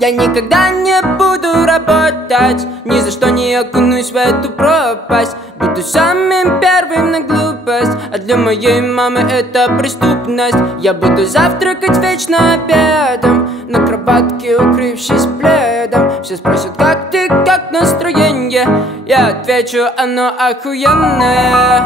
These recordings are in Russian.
Я никогда не буду работать Ни за что не окунусь в эту пропасть. Буду самым первым на глупость А для моей мамы это преступность. Я буду завтракать вечно обедом На кроватке укрывшись пледом. Все спросят, как ты, как настроение? Я отвечу, оно охуенное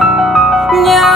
Не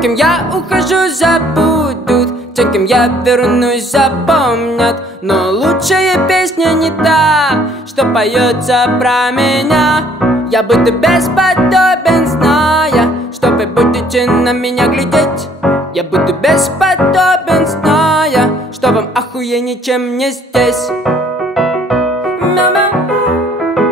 Тем, кем я ухожу, забудут. Тем, кем я вернусь, запомнят. Но лучшая песня не та Что поется про меня. Я буду бесподобен, зная Что вы будете на меня глядеть. Я буду бесподобен, зная Что вам охуеннее, чем мне здесь